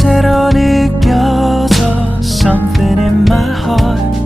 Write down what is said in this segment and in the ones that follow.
새로 느껴져 Something in my heart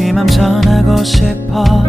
이맘 전하고 싶어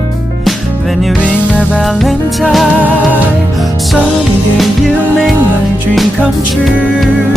When you ring my valentine Sunny day you make my dream come true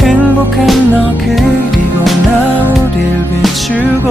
행복한 너 그리고 나 우릴 비추고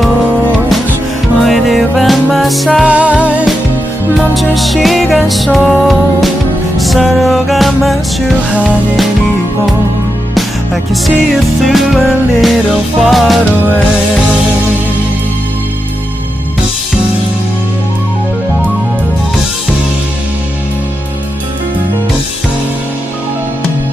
With you by my side 멈춘 시간 속 서로가 마주하는 이곳 I can see you through a little far away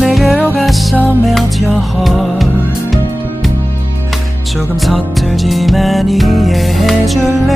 내게로 가서 melt your heart 조금 서툴지만 이해해줄래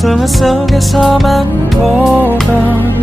동화 속에서만 보던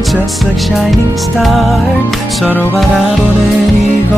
Just like shining star 서로 바라보는 이곳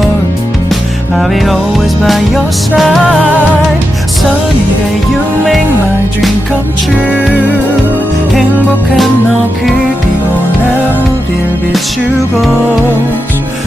I will always by your side Sunny day you make my dream come true 행복한 너 그리고 나 우릴 비추고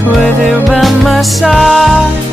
With you by my side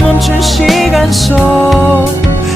멈춘 시간 속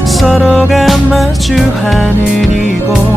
서로가 마주하는 이곳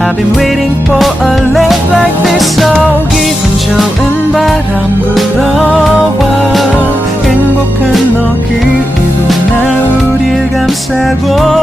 I've been waiting for a love like this So 기분 좋은 바람 불어와 행복한 너 그리고 나 우릴 감싸고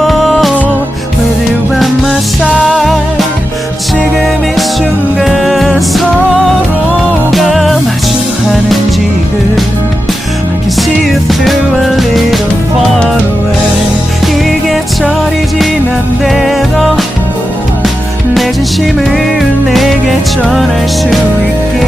진심을 내게 전할 수 있게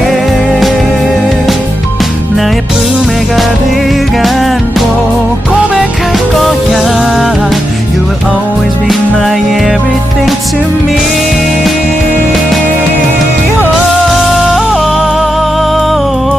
나의 품에 가득 안고 고백할 거야 You will always be my everything to me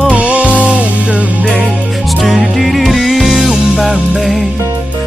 Oh, someday.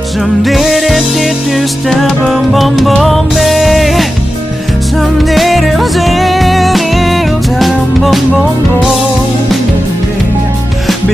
Someday, stop, boom, boom,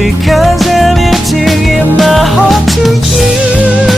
Because I'm here to give my heart to you. Yeah.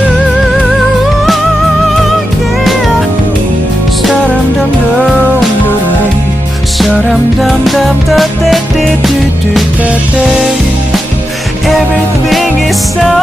Everything is so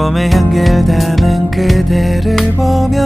봄의 향기를 담은 그대를 보며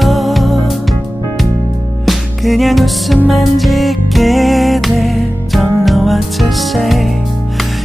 그냥 웃음만 짓게 돼 Don't know what to say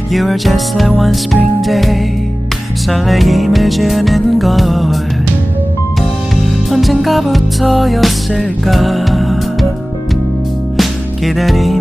You are just like one spring day 설레임을 주는 걸 언젠가부터였을까 기다림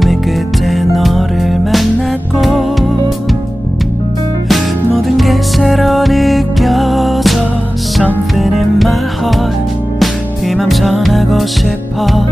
이맘 전하고 싶어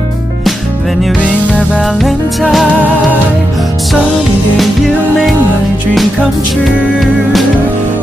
When you ring my valentine Sunny day you make my dream come true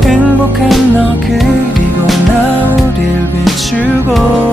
행복한 너 그리고 나 우릴 비추고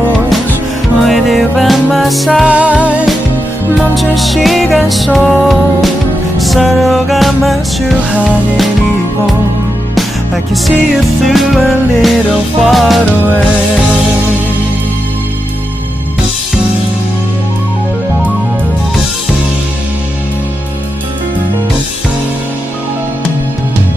my side 멈춘 시간 속 서로가 마주하는 이곳 I can see you through a little far away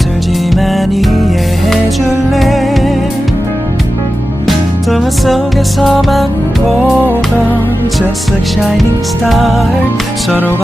서툴지만 이해해줄래? 동화 속에서만 보던 Just like shining star 서로가